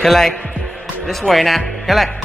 Kelly, this way nè, Kelly.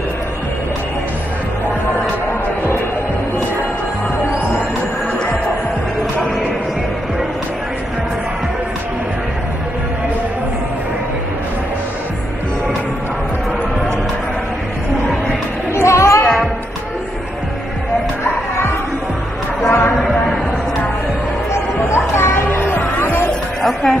Ok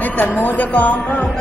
Đây tình mua cho con có ok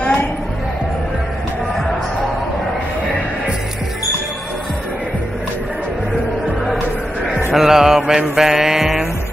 Hello, Ben Ben.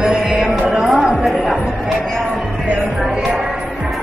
Bên em ở đó em sẽ đọc một em nha. Em này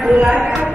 Đưa lại Dẫn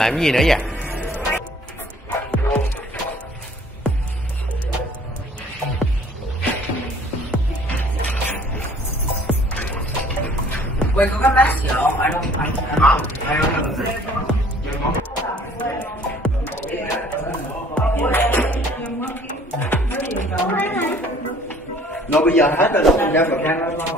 来眯一演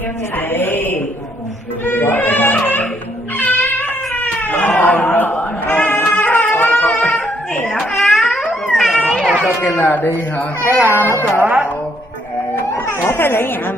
Đây Cho cái là đi hả? Đây là nó cửa Ok. Ủa cái để nhà mà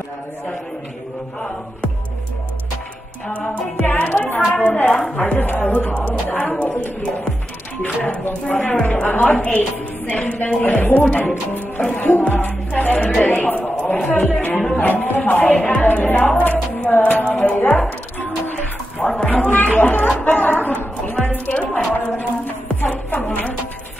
on eight, seven thirty.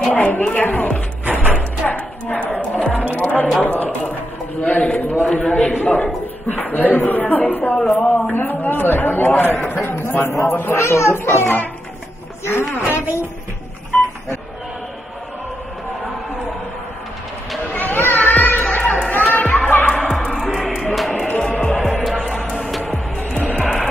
Cái này bị cắn này. hoàn toàn có tôi rất phần mà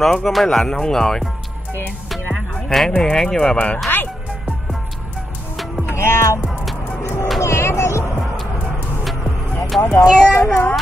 trong đó có máy lạnh không ngồi? Kìa, chị bà hỏi. hát đi hát với bà bà. Nghe không? Nhà đi Dạ, có đồ Chưa có đồ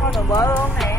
có đồ bơi luôn nè.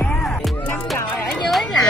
Năm rồi ở dưới là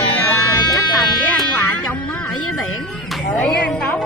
chắc tầm với anh Hòa trong á, ở dưới biển. Ở dưới anh Tóc.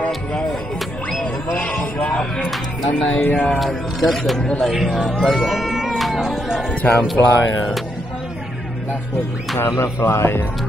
năm nay uh, chết từng cái này uh, bay rồi time fly à. Week. Time fly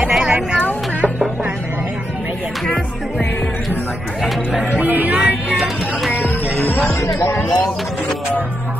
à. Đây, đây, đây, mẹ. Đâu mà Đúng rồi, mẹ, mẹ dành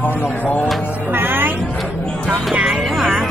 con lòng hồ Mai. Còn ngày nữa hả?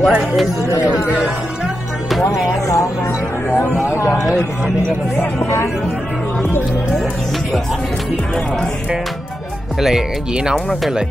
What is this? Có hè con mà còn ở trong đấy thì cái mình cái cái lì cái dĩa nóng đó cái lì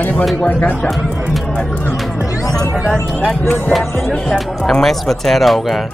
Anybody want ketchup? Ăn mashed potato kìa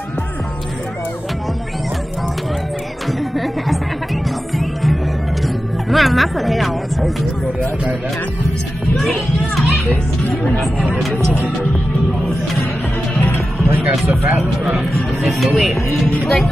Muốn ăn mashed potato It's sweet. It's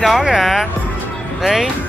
đó kìa. Đi.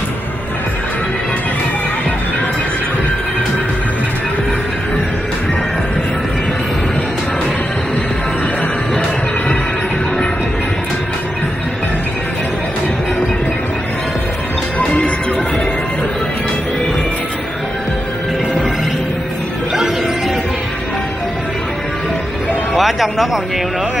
Ở trong đó còn nhiều nữa kìa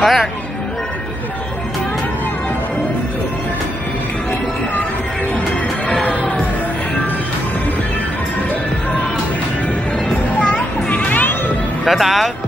à. Từ từ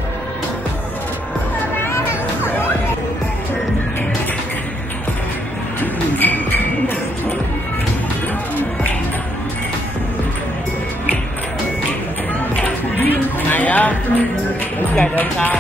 chơi được sao?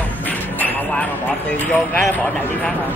Mà qua mà bỏ tiền vô cái bỏ chạy đi khác rồi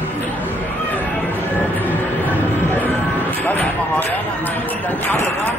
đó lại một hồi đó là mày chơi sáu được đó.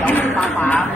Giống ta phạm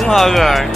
súng hơn rồi.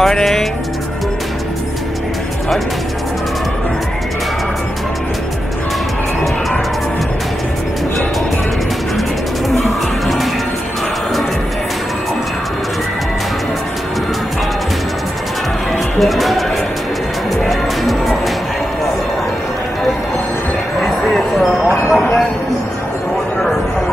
Rồi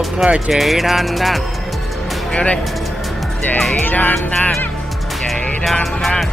Ok chị Thanh Thanh Kêu đi. Chị Thanh Thanh Chị Thanh Thanh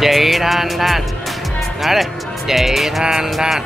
Chị Thanh Thanh Nói đi. Chị Thanh Thanh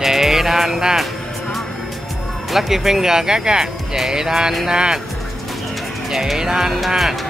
Chị Thanh Thanh Lucky Finger các á Chị Thanh Thanh Chị Thanh Thanh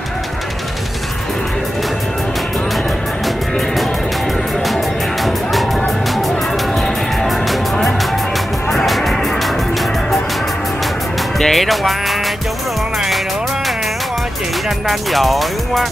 chị đâu qua trúng được con này nữa đó. Qua chị đanh đanh giỏi quá.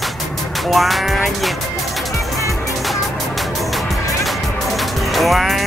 Qua nhiệt. Qua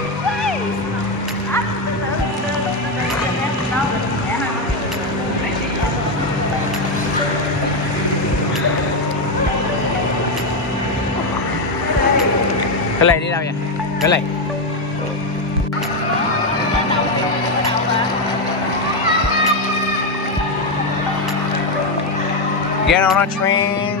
Get on a train,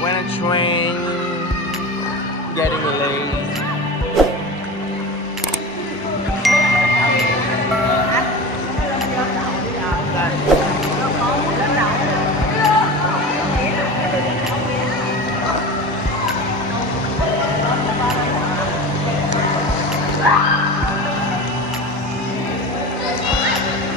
when a train, getting late.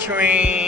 Train.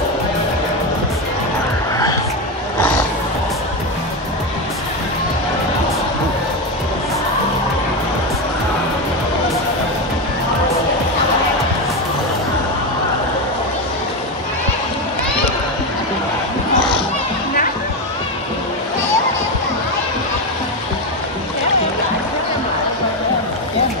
Yeah.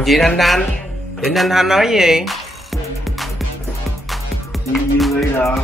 Còn chị thanh thanh chị thanh thanh nói gì vui rồi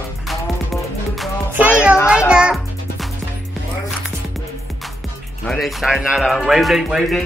nói đi sai na là quay đi quay đi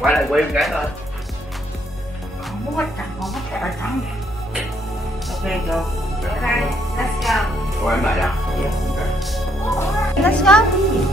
quay lại quay cái thôi Không có chặt, không có chặt thắng. Ok, go. Okay, let's go. quay lại đâu Let's go.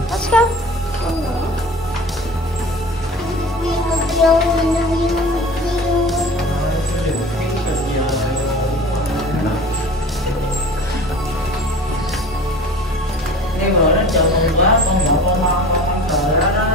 Let's go.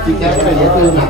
Chị chơi cái này dễ thương nè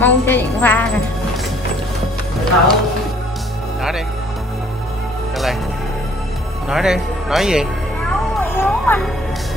mong cho điện pha nè nói đi. Cái này nói đi. Nói gì?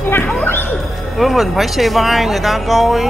Ừ, mình mình phải xe vai người ta coi.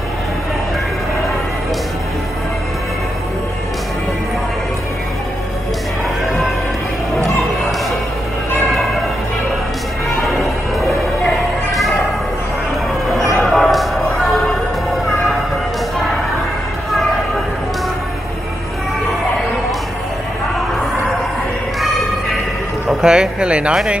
Ok, cái này nói đi.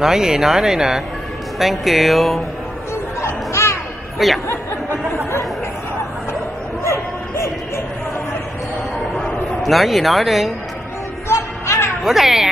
Nói gì nói đây nè. Thank you. Bây giờ nói gì nói đi. Bữa đây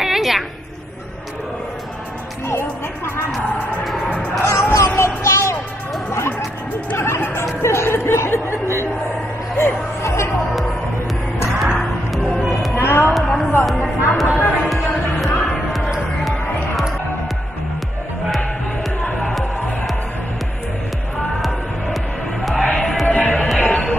cái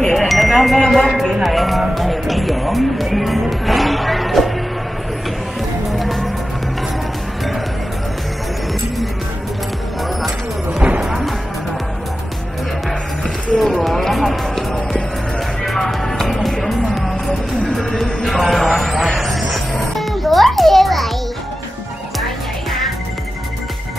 này nó nó nó bớt kiểu này em hiệu nghỉ dưỡng